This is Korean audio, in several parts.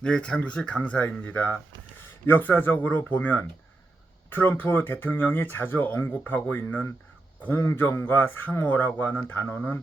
네, 장주식 강사입니다. 역사적으로 보면 트럼프 대통령이 자주 언급하고 있는 공정과 상호라고 하는 단어는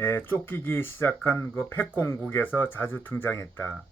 예, 쫓기기 시작한 그 패공국에서 자주 등장했다.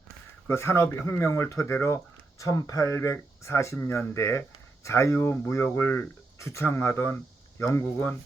그 산업혁명을 토대로 1840년대 자유무역을 주창하던 영국은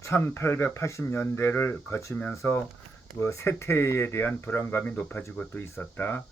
1880년대를 거치면서 그 세태에 대한 불안감이 높아지고 또 있었다.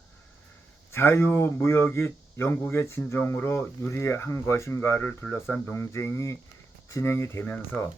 자유무역이 영국의 진정으로 유리한 것인가를 둘러싼 논쟁이 진행이 되면서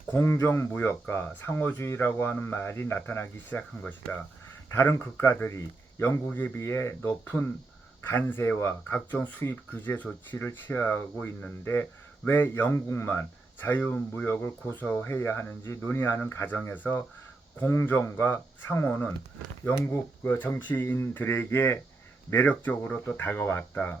공정무역과 상호주의라고 하는 말이 나타나기 시작한 것이다. 다른 국가들이 영국에 비해 높은 관세와 각종 수입 규제 조치를 취하고 있는데 왜 영국만 자유무역을 고소해야 하는지 논의하는 과정에서 공정과 상호는 영국 그 정치인들에게 매력적으로 또 다가왔다.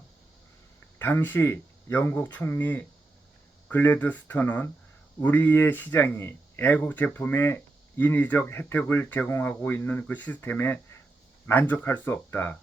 당시 영국 총리 글래드스톤은 우리의 시장이 애국 제품의 인위적 혜택을 제공하고 있는 그 시스템에 만족할 수 없다.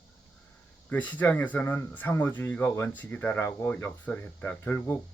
그 시장에서는 상호주의가 원칙이다라고 역설했다. 결국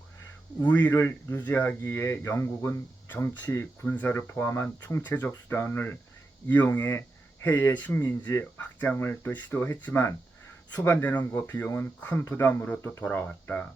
우위를 유지하기 위해 영국은 정치, 군사를 포함한 총체적 수단을 이용해 해외 식민지 확장을 또 시도했지만 수반되는 그 비용은 큰 부담으로 또 돌아왔다.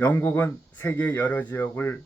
영국은 세계 여러 지역을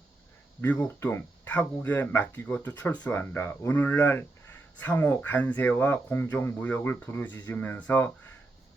미국 등 타국에 맡기고 또 철수한다. 오늘날 상호 간세와 공정 무역을 부르짖으면서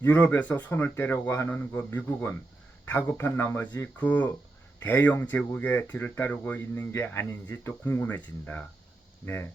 유럽에서 손을 떼려고 하는 그 미국은 다급한 나머지 그 대영 제국의 뒤를 따르고 있는 게 아닌지 또 궁금해진다. 네.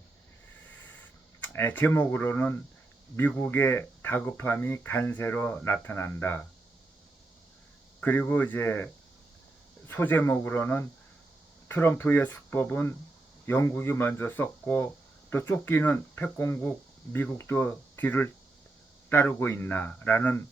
에, 제목으로는 미국의 다급함이 간세로 나타난다. 그리고 이제 소제목으로는 트럼프의 수법은 영국이 먼저 썼고 또 쫓기는 패공국 미국도 뒤를 따르고 있나라는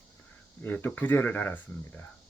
예, 또 부제를 달았습니다.